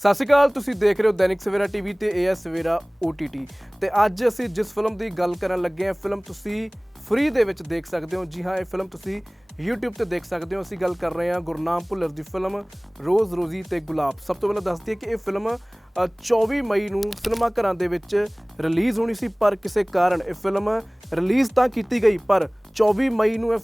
ਸਤਿ ਸ਼੍ਰੀ ਅਕਾਲ ਤੁਸੀਂ ਦੇਖ ਰਹੇ ਹੋ ਦੈਨਿਕ ਸਵੇਰਾ ਟੀਵੀ ਤੇ ਇਹ ਹੈ ਸਵੇਰਾ OTT ਤੇ ਅੱਜ ਅਸੀਂ ਜਿਸ ਫਿਲਮ ਦੀ ਗੱਲ ਕਰਨ ਲੱਗੇ ਹਾਂ ਫਿਲਮ ਤੁਸੀਂ ਫ੍ਰੀ ਦੇ ਵਿੱਚ ਦੇਖ ਸਕਦੇ ਹੋ। ਜੀ ਹਾਂ ਇਹ ਫਿਲਮ ਤੁਸੀਂ YouTube ਤੇ ਦੇਖ ਸਕਦੇ ਹੋ। ਅਸੀਂ ਗੱਲ ਕਰ ਰਹੇ ਹਾਂ ਗੁਰਨਾਮ ਭੁੱਲਰ ਦੀ ਫਿਲਮ ਰੋਜ਼ ਰੋਜ਼ੀ ਤੇ ਗੁਲਾਬ। ਸਭ ਤੋਂ ਪਹਿਲਾਂ ਦੱਸਦੀ ਹੈ ਕਿ ਇਹ ਫਿਲਮ ਅ, 24 ਮਈ ਨੂੰ ਸਿਨੇਮਾ ਘਰਾਂ ਦੇ ਵਿੱਚ ਰਿਲੀਜ਼ ਹੋਣੀ ਸੀ ਪਰ ਕਿਸੇ ਕਾਰਨ ਇਹ ਫਿਲਮ ਰਿਲੀਜ਼ ਤਾਂ ਕੀਤੀ ਗਈ ਪਰ 24 ਮਈ ਨੂੰ ਇਹ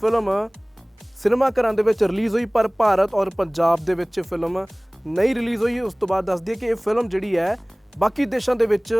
ਫਿਲਮ ਸਿਨੇਮਾ ਘਰਾਂ ਦੇ ਵਿੱਚ ਰਿਲੀਜ਼ ਹੋਈ ਪਰ ਭਾਰਤ ਔਰ ਪੰਜਾਬ ਦੇ ਵਿੱਚ ਇਹ ਫਿਲਮ ਨਹੀਂ ਰਿਲੀਜ਼ ਹੋਈ, ਉਸ ਤੋਂ ਬਾਅਦ ਦੱਸ ਦਈਏ ਕਿ ਇਹ ਫਿਲਮ ਜਿਹੜੀ ਹੈ, ਬਾਕੀ ਦੇਸ਼ਾਂ ਦੇ ਵਿੱਚ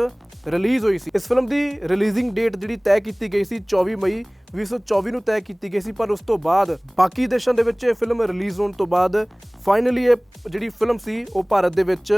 ਰਿਲੀਜ਼ ਹੋਈ ਸੀ। ਇਸ ਫਿਲਮ ਦੀ ਰਿਲੀਜ਼ਿੰਗ ਡੇਟ ਜਿਹੜੀ ਤੈਅ ਕੀਤੀ ਗਈ ਸੀ 24 ਮਈ 2024 ਨੂੰ ਤੈਅ ਕੀਤੀ ਗਈ ਸੀ, ਪਰ ਉਸ ਤੋਂ ਬਾਅਦ ਬਾਕੀ ਦੇਸ਼ਾਂ ਦੇ ਵਿੱਚ ਇਹ ਫਿਲਮ ਰਿਲੀਜ਼ ਹੋਣ ਤੋਂ ਬਾਅਦ ਫਾਈਨਲੀ ਇਹ ਜਿਹੜੀ ਫਿਲਮ ਸੀ, ਉਹ ਭਾਰਤ ਦੇ ਵਿੱਚ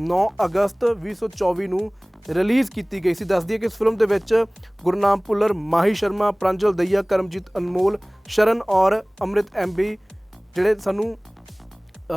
9 ਅਗਸਤ 2024 ਨੂੰ ਰਿਲੀਜ਼ ਕੀਤੀ ਗਈ ਸੀ। ਦੱਸ ਦਈਏ ਕਿ ਇਸ ਫਿਲਮ ਦੇ ਵਿੱਚ ਗੁਰਨਾਮ ਭੁੱਲਰ, ਮਾਹੀ ਸ਼ਰਮਾ, ਪ੍ਰਾਂਜਲ ਦਈਆ, ਕਰਮਜੀਤ ਅਨਮੋਲ, ਸ਼ਰਨ ਔਰ ਅੰਮ੍ਰਿਤ ਐਮਬੀ ਜਿਹੜੇ ਸਾਨੂੰ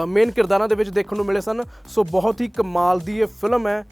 ਮੇਨ ਕਿਰਦਾਰਾਂ ਦੇ ਵਿੱਚ ਦੇਖਣ ਨੂੰ ਮਿਲੇ ਸਨ। ਸੋ ਬਹੁਤ ਹੀ ਕਮਾਲ ਦੀ ਇਹ ਫਿਲਮ ਹੈ।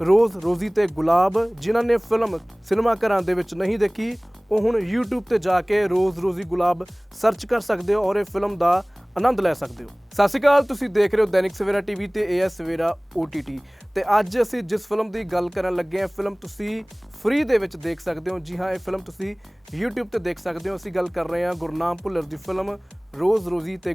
ਰੋਜ਼ ਰੋਜ਼ੀ ਤੇ ਗੁਲਾਬ, ਜਿਨ੍ਹਾਂ ਨੇ ਫਿਲਮ ਸਿਨੇਮਾ ਘਰਾਂ ਦੇ ਵਿੱਚ ਨਹੀਂ ਦੇਖੀ, ਉਹ ਹੁਣ YouTube ਤੇ ਜਾ ਕੇ ਰੋਜ਼ ਰੋਜ਼ੀ ਗੁਲਾਬ ਸਰਚ ਕਰ ਸਕਦੇ ਹੋ ਔਰ ਇਹ ਫਿਲਮ ਦਾ ਆਨੰਦ ਲੈ ਸਕਦੇ ਹੋ। ਸਤਿ ਸ਼੍ਰੀ ਅਕਾਲ ਤੁਸੀਂ ਦੇਖ ਰਹੇ ਹੋ ਦੈਨਿਕ ਸਵੇਰਾ ਟੀਵੀ ਤੇ ਇਹ ਹੈ ਸਵੇਰਾ OTT ਤੇ ਅੱਜ ਅਸੀਂ ਜਿਸ ਫਿਲਮ ਦੀ ਗੱਲ ਕਰਨ ਲੱਗੇ ਹਾਂ ਫਿਲਮ ਤੁਸੀਂ ਫ੍ਰੀ ਦੇ ਵਿੱਚ ਦੇਖ ਸਕਦੇ ਹੋ। ਜੀ ਹਾਂ ਇਹ ਫਿਲਮ ਤੁਸੀਂ YouTube ਤੇ ਦੇਖ ਸਕਦੇ ਹੋ। ਅਸੀਂ ਗੱਲ ਕਰ ਰਹੇ ਹਾਂ ਗੁਰਨਾਮ ਭੁੱਲਰ ਦੀ ਫਿਲਮ ਰੋਜ਼ ਰੋਜ਼ੀ ਤੇ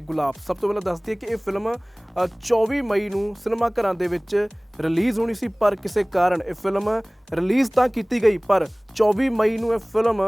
ਗੁਲਾਬ। ਸਭ ਤੋਂ ਪਹਿਲਾਂ ਦੱਸਦੀ ਹੈ ਕਿ ਇਹ ਫਿਲਮ ਅ, 24 ਮਈ ਨੂੰ ਸਿਨੇਮਾ ਘਰਾਂ ਦੇ ਵਿੱਚ ਰਿਲੀਜ਼ ਹੋਣੀ ਸੀ ਪਰ ਕਿਸੇ ਕਾਰਨ ਇਹ ਫਿਲਮ ਰਿਲੀਜ਼ ਤਾਂ ਕੀਤੀ ਗਈ ਪਰ 24 ਮਈ ਨੂੰ ਇਹ ਫਿਲਮ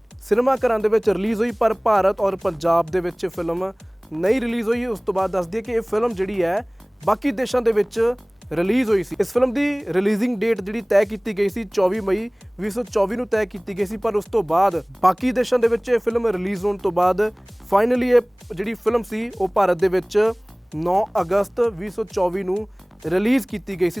ਸਿਨੇਮਾ ਘਰਾਂ ਦੇ ਵਿੱਚ ਰਿਲੀਜ਼ ਹੋਈ ਪਰ ਭਾਰਤ ਔਰ ਪੰਜਾਬ ਦੇ ਵਿੱਚ ਇਹ ਫਿਲਮ ਨਹੀਂ ਰਿਲੀਜ਼ ਹੋਈ, ਉਸ ਤੋਂ ਬਾਅਦ ਦੱਸਦੀ ਦਈਏ ਕਿ ਇਹ ਫਿਲਮ ਜਿਹੜੀ ਹੈ, ਬਾਕੀ ਦੇਸ਼ਾਂ ਦੇ ਵਿੱਚ ਰਿਲੀਜ਼ ਹੋਈ ਸੀ। ਇਸ ਫਿਲਮ ਦੀ ਰਿਲੀਜ਼ਿੰਗ ਡੇਟ ਜਿਹੜੀ ਤੈਅ ਕੀਤੀ ਗਈ ਸੀ 24 ਮਈ 2024 ਨੂੰ ਤੈਅ ਕੀਤੀ ਗਈ ਸੀ, ਪਰ ਉਸ ਤੋਂ ਬਾਅਦ ਬਾਕੀ ਦੇਸ਼ਾਂ ਦੇ ਵਿੱਚ ਇਹ ਫਿਲਮ ਰਿਲੀਜ਼ ਹੋਣ ਤੋਂ ਬਾਅਦ ਫਾਈਨਲੀ ਇਹ ਜਿਹੜੀ ਫਿਲਮ ਸੀ, ਉਹ ਭਾਰਤ ਦੇ ਵਿੱਚ 9 ਅਗਸਤ 2024 ਨੂੰ ਰਿਲੀਜ਼ ਕੀਤੀ ਗਈ ਸੀ।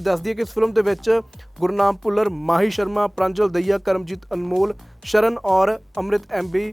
ਦੱਸਦੀ ਹੈ ਕਿ ਇਸ ਫਿਲਮ ਦੇ ਵਿੱਚ ਗੁਰਨਾਮ ਭੁੱਲਰ, ਮਾਹੀ ਸ਼ਰਮਾ, ਪ੍ਰਾਂਜਲ ਦਈਆ, ਕਰਮਜੀਤ ਅਨਮੋਲ, ਸ਼ਰਨ ਔਰ ਅੰਮ੍ਰਿਤ ਐਮਬੀ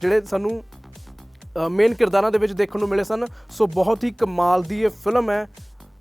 ਜਿਹੜੇ ਸਾਨੂੰ ਮੇਨ ਕਿਰਦਾਰਾਂ ਦੇ ਵਿੱਚ ਦੇਖਣ ਨੂੰ ਮਿਲੇ ਸਨ। ਸੋ ਬਹੁਤ ਹੀ ਕਮਾਲ ਦੀ ਇਹ ਫਿਲਮ ਹੈ।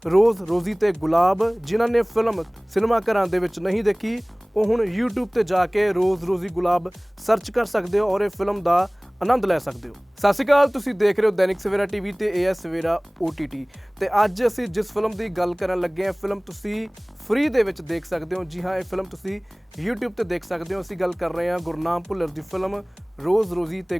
ਰੋਜ਼ ਰੋਜ਼ੀ ਤੇ ਗੁਲਾਬ, ਜਿਨ੍ਹਾਂ ਨੇ ਫਿਲਮ ਸਿਨੇਮਾ ਘਰਾਂ ਦੇ ਵਿੱਚ ਨਹੀਂ ਦੇਖੀ, ਉਹ ਹੁਣ YouTube ਤੇ ਜਾ ਕੇ ਰੋਜ਼ ਰੋਜ਼ੀ ਗੁਲਾਬ ਸਰਚ ਕਰ ਸਕਦੇ ਹੋ ਔਰ ਇਹ ਫਿਲਮ ਦਾ ਆਨੰਦ ਲੈ ਸਕਦੇ ਹੋ। ਸਤਿ ਸ਼੍ਰੀ ਅਕਾਲ, ਤੁਸੀਂ ਦੇਖ ਰਹੇ ਹੋ ਦੈਨਿਕ ਸਵੇਰਾ ਟੀਵੀ ਤੇ ਇਹ ਹੈ ਸਵੇਰਾ OTT ਤੇ ਅੱਜ ਅਸੀਂ ਜਿਸ ਫਿਲਮ ਦੀ ਗੱਲ ਕਰਨ ਲੱਗੇ ਹਾਂ ਫਿਲਮ ਤੁਸੀਂ ਫ੍ਰੀ ਦੇ ਵਿੱਚ ਦੇਖ ਸਕਦੇ ਹੋ। ਜੀ ਹਾਂ, ਇਹ ਫਿਲਮ ਤੁਸੀਂ YouTube ਤੇ ਦੇਖ ਸਕਦੇ ਹੋ। ਅਸੀਂ ਗੱਲ ਕਰ ਰਹੇ ਹਾਂ ਗੁਰਨਾਮ ਭੁੱਲਰ ਦੀ ਫਿਲਮ ਰੋਜ਼ ਰੋਜ਼ੀ ਤੇ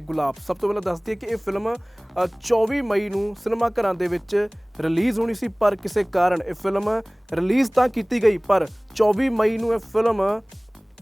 ਗੁਲਾਬ। ਸਭ ਤੋਂ ਪਹਿਲਾਂ ਦੱਸਦੀ ਹੈ ਕਿ ਇਹ ਫਿਲਮ ਅ, 24 ਮਈ ਨੂੰ ਸਿਨੇਮਾ ਘਰਾਂ ਦੇ ਵਿੱਚ ਰਿਲੀਜ਼ ਹੋਣੀ ਸੀ ਪਰ ਕਿਸੇ ਕਾਰਨ ਇਹ ਫਿਲਮ ਰਿਲੀਜ਼ ਤਾਂ ਕੀਤੀ ਗਈ ਪਰ 24 ਮਈ ਨੂੰ ਇਹ ਫਿਲਮ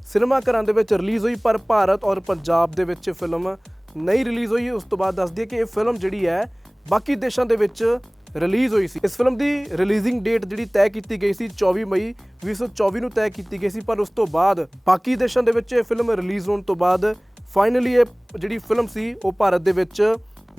ਸਿਨੇਮਾ ਘਰਾਂ ਦੇ ਵਿੱਚ ਰਿਲੀਜ਼ ਹੋਈ ਪਰ ਭਾਰਤ ਔਰ ਪੰਜਾਬ ਦੇ ਵਿੱਚ ਇਹ ਫਿਲਮ ਨਹੀਂ ਰਿਲੀਜ਼ ਹੋਈ। ਉਸ ਤੋਂ ਬਾਅਦ ਦੱਸਦੀ ਹੈ ਕਿ ਇਹ ਫਿਲਮ ਜਿਹੜੀ ਹੈ ਬਾਕੀ ਦੇਸ਼ਾਂ ਦੇ ਵਿੱਚ ਰਿਲੀਜ਼ ਹੋਈ ਸੀ। ਇਸ ਫਿਲਮ ਦੀ ਰਿਲੀਜ਼ਿੰਗ ਡੇਟ ਜਿਹੜੀ ਤੈਅ ਕੀਤੀ ਗਈ ਸੀ 24 ਮਈ 2024 ਨੂੰ ਤੈਅ ਕੀਤੀ ਗਈ ਸੀ ਪਰ ਉਸ ਤੋਂ ਬਾਅਦ ਬਾਕੀ ਦੇਸ਼ਾਂ ਦੇ ਵਿੱਚ ਇਹ ਫਿਲਮ ਰਿਲੀਜ਼ ਹੋਣ ਤੋਂ ਬਾਅਦ ਫਾਈਨਲੀ ਇਹ ਜਿਹੜੀ ਫਿਲਮ ਸੀ, ਉਹ ਭਾਰਤ ਦੇ ਵਿੱਚ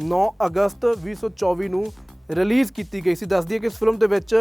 9 ਅਗਸਤ 2024 ਨੂੰ ਰਿਲੀਜ਼ ਕੀਤੀ ਗਈ ਸੀ। ਦੱਸਦੀ ਹੈ ਕਿ ਇਸ ਫਿਲਮ ਦੇ ਵਿੱਚ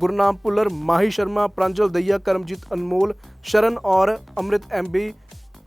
ਗੁਰਨਾਮ ਭੁੱਲਰ, ਮਾਹੀ ਸ਼ਰਮਾ, ਪ੍ਰਾਂਜਲ ਦਈਆ, ਕਰਮਜੀਤ ਅਨਮੋਲ, ਸ਼ਰਨ ਔਰ ਅੰਮ੍ਰਿਤ ਐਮਬੀ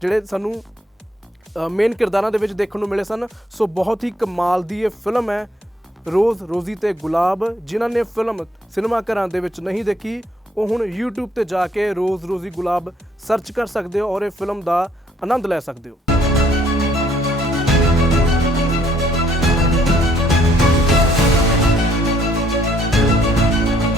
ਜਿਹੜੇ ਸਾਨੂੰ ਮੇਨ ਕਿਰਦਾਰਾਂ ਦੇ ਵਿੱਚ ਦੇਖਣ ਨੂੰ ਮਿਲੇ ਸਨ। ਸੋ ਬਹੁਤ ਹੀ ਕਮਾਲ ਦੀ ਇਹ ਫਿਲਮ ਹੈ। ਰੋਜ਼ ਰੋਜ਼ੀ ਤੇ ਗੁਲਾਬ, ਜਿਨ੍ਹਾਂ ਨੇ ਫਿਲਮ ਸਿਨੇਮਾ ਘਰਾਂ ਦੇ ਵਿੱਚ ਨਹੀਂ ਦੇਖੀ, ਉਹ ਹੁਣ YouTube ਤੇ ਜਾ ਕੇ ਰੋਜ਼ ਰੋਜ਼ੀ ਗੁਲਾਬ ਸਰਚ ਕਰ ਸਕਦੇ ਹੋ ਔਰ ਇਹ ਫਿਲਮ ਦਾ ਆਨੰਦ ਲੈ ਸਕਦੇ ਹੋ।